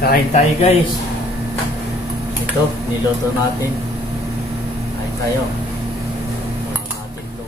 Kain tayo guys. Ito, niluto natin. Kain tayo. Natin to.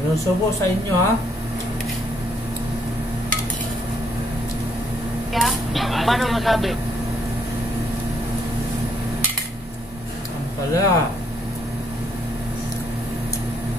Anong subo sa inyo ha? Kaya, paano masabi? Ang pala.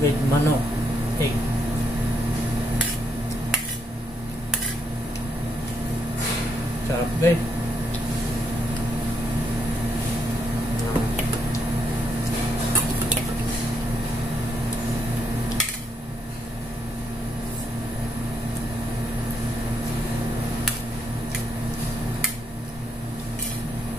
With manok. Egg. Sarap ba eh.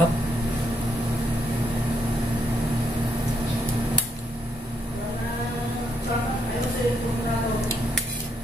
Sarap.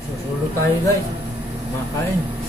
Susulo tayo guys. Makain.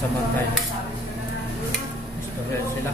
samantay Okay, sila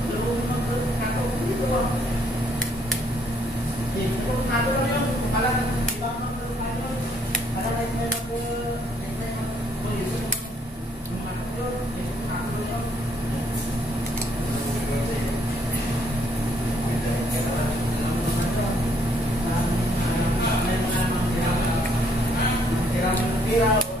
Yeah.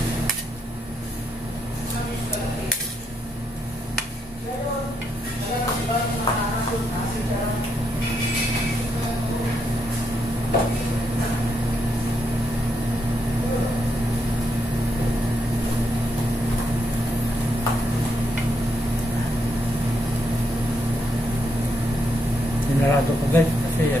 segnalato con vecchio caffè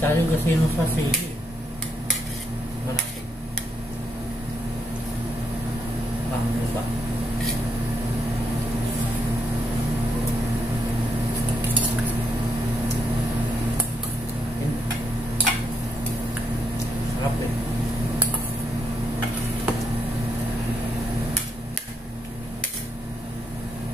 um, Hindi tayo kasi nung sa sili.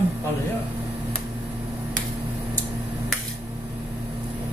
dalam kepala ya.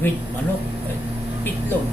Wait, mano? Pitlo. Eh,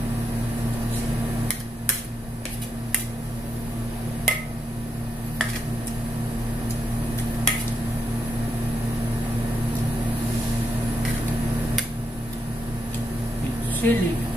Silly.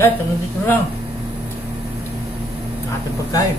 Guys, hanggang dito lang ating pagkain.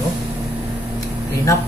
No? Clean up.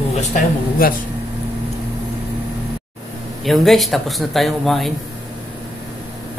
Hugas tayo, maghugas. Yung guys, tapos na tayong kumain.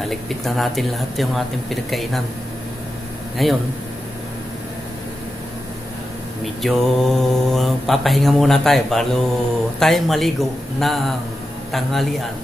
Naligpit na natin lahat yung ating pinagkainan. Ngayon, medyo papahinga muna tayo bago tayo maligo ng tanghalian.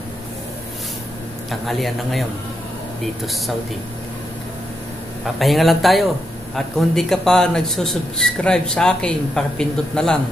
Tanghalian na ngayon dito sa Saudi. Papahinga lang tayo. At kung hindi ka pa nagsusubscribe sa akin, pakipindot na lang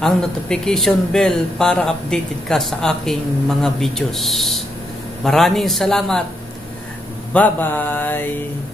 ang notification bell para updated ka sa aking mga videos. Maraming salamat. Bye-bye.